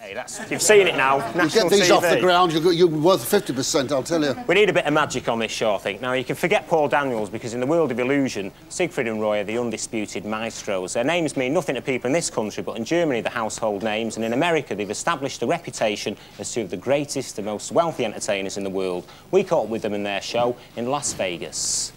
Hey, that's, you've seen it now. You get these TV. off the ground, you're, you're worth 50%, I'll tell you. We need a bit of magic on this show, I think. Now, you can forget Paul Daniels because in the world of illusion, Siegfried and Roy are the undisputed maestros. Their names mean nothing to people in this country, but in Germany, they're household names, and in America, they've established a reputation as two of the greatest and most wealthy entertainers in the world. We caught up with them in their show in Las Vegas.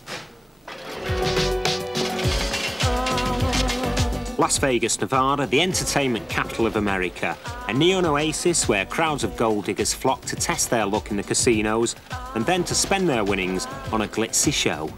Las Vegas, Nevada, the entertainment capital of America. A neon oasis where crowds of gold diggers flock to test their luck in the casinos and then to spend their winnings on a glitzy show.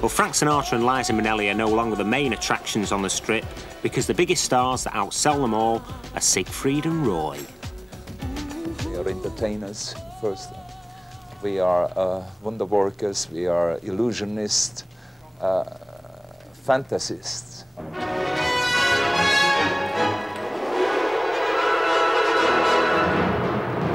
Well, Frank Sinatra and Liza Minnelli are no longer the main attractions on the strip because the biggest stars that outsell them all are Siegfried and Roy. We are entertainers first. We are uh, wonder workers. We are illusionists, uh, fantasists.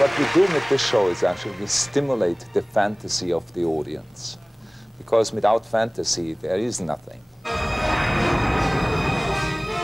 What we do with this show is actually we stimulate the fantasy of the audience. Because without fantasy, there is nothing.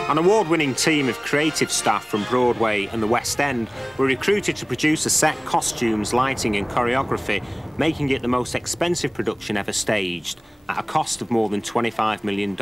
An award-winning team of creative staff from Broadway and the West End were recruited to produce a set, costumes, lighting and choreography, making it the most expensive production ever staged, at a cost of more than $25 million.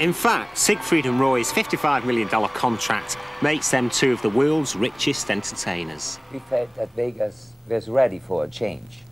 In fact, Siegfried and Roy's $55 million contract makes them two of the world's richest entertainers. We felt that Vegas was ready for a change.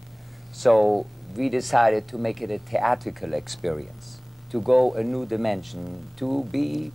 So we decided to make it a theatrical experience, to go a new dimension, to be,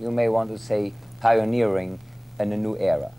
you may want to say, pioneering in a new era.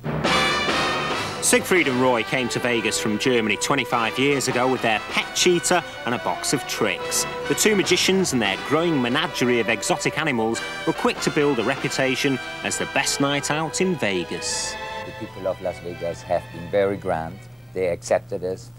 Siegfried and Roy came to Vegas from Germany 25 years ago with their pet cheetah and a box of tricks. The two magicians and their growing menagerie of exotic animals were quick to build a reputation as the best night out in Vegas. The people of Las Vegas have been very grand. They accepted us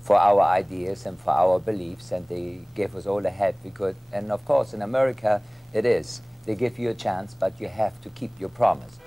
for our ideas and for our beliefs, and they gave us all the help we could. And of course, in America, it is. They give you a chance, but you have to keep your promise.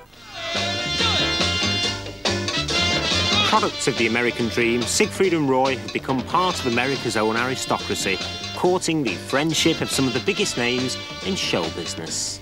Products of the American dream, Siegfried and Roy have become part of America's own aristocracy, courting the friendship of some of the biggest names in show business.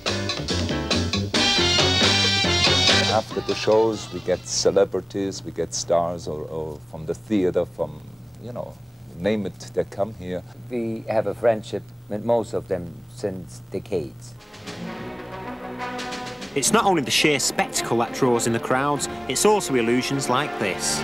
After the shows, we get celebrities, we get stars, or, or from the theater, from, you know, name it, they come here. We have a friendship with most of them since decades. It's not only the sheer spectacle that draws in the crowds, it's also illusions like this.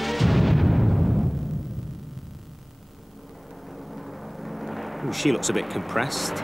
Ooh, she looks a bit compressed.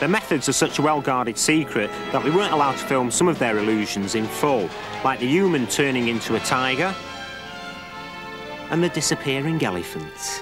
Their methods are such a well-guarded secret that we weren't allowed to film some of their illusions in full, like the human turning into a tiger and the disappearing elephant.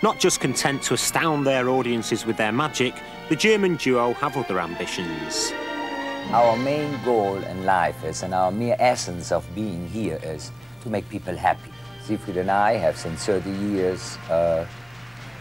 Not just content to astound their audiences with their magic, the German duo have other ambitions. Our main goal in life is, and our mere essence of being here is to make people happy. Siegfried and I have since 30 years uh,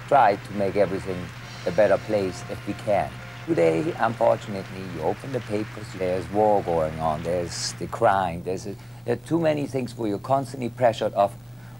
tried to make everything a better place if we can. Today, unfortunately, you open the papers, there's war going on, there's the crime, there's a, there are too many things where you're constantly pressured of,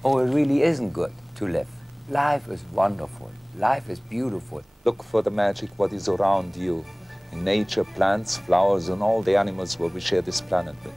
oh, it really isn't good to live. Life is wonderful. Life is beautiful. Look for the magic what is around you. In nature, plants, flowers, and all the animals where we share this planet with.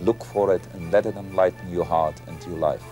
Look for it and let it enlighten your heart and your life.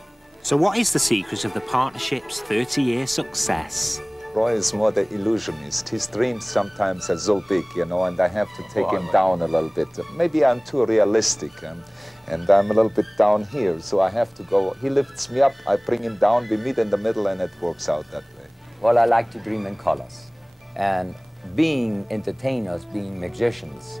So what is the secret of the partnership's 30-year success? Roy is more the illusionist. His dreams sometimes are so big, you know, and I have to take him down a little bit. Maybe I'm too realistic, and, and I'm a little bit down here, so I have to go. He lifts me up, I bring him down, we meet in the middle, and it works out that way. Well, I like to dream in colors. And being entertainers, being magicians,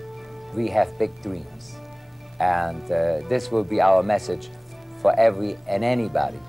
we have big dreams. And uh, this will be our message for every and anybody.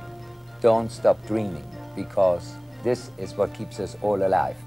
Don't stop dreaming because this is what keeps us all alive.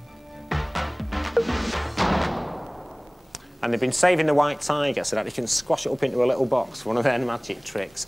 And they've been saving the white tiger so that they can squash it up into a little box, one of their magic tricks.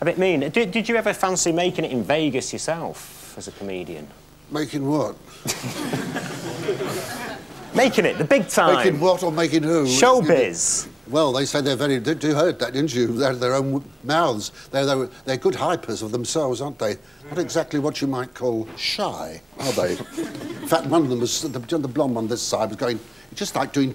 A bit mean. Did, did you ever fancy making it in Vegas yourself as a comedian? Making what? Making it, the big time. Making what or making who? Showbiz. Well, they say they're very. Did you heard that, didn't you? They're their own mouths. They're, they're, they're good hypers of themselves, aren't they? Not exactly what you might call shy, are they? In fact, one of them was the, the blonde one this side was going. Just like doing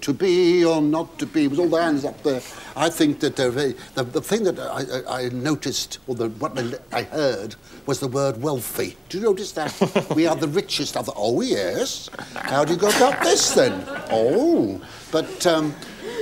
to be or not to be, with all the hands up there. I think that very, the, the thing that I, I, I noticed, or the, what I heard, was the word wealthy. Do you notice that? we are the richest of the. Oh, yes. How do you go about this then? Oh. But um,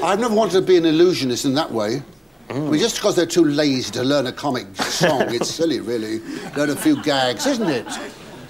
I've never wanted to be an illusionist in that way. Mm. I mean, just because they're too lazy to learn a comic song, it's silly, really. Learn a few gags, isn't it?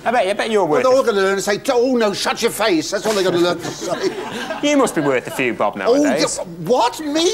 I bet, I bet you're worth. Well, they're all going to learn to say, "Oh no, shut your face." That's all they're going to learn to say. You must be worth a few bob nowadays. Oh, what me?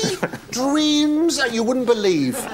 Dreams that you wouldn't believe.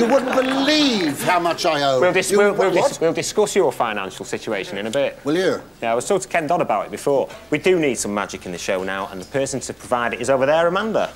You wouldn't believe how much I owe. We'll, dis you, we'll, we'll, dis we'll, discuss your financial situation in a bit. Will you? Yeah, I was talking to Ken Dodd about it before. We do need some magic in the show now, and the person to provide it is over there, Amanda.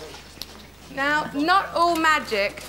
Now, not all magic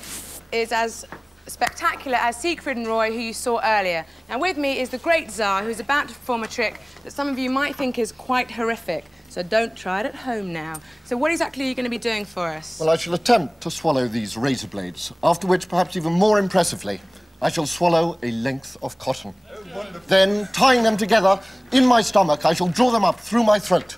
is as spectacular as Siegfried and Roy, who you saw earlier. Now, with me is the great Xar, who's about to perform a trick that some of you might think is quite horrific. So don't try it at home now. So what exactly are you going to be doing for us? Well, I shall attempt to swallow these razor blades, after which, perhaps even more impressively, I shall swallow a length of cotton. Oh, then, tying them together in my stomach, I shall draw them up through my throat,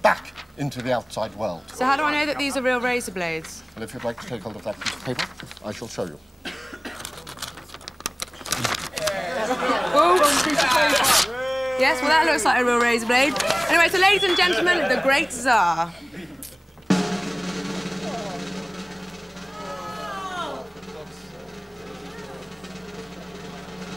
back into the outside world. So how do I know that these are real razor blades? Well, if you'd like to take hold of that piece of paper, I shall show you. Yes, well, that looks like a real razor blade. Anyway, so ladies and gentlemen, the Great Xar.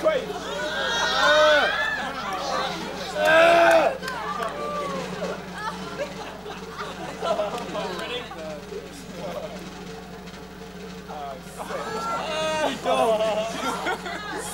Queen.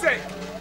Sick.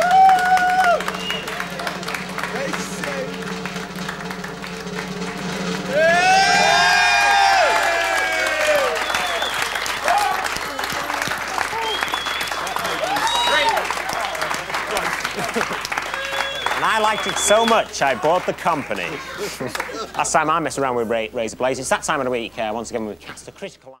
And I liked it so much, I bought the company. Last time I mess around with razor blades, it's that time of the week, uh, once again, we cast a critical...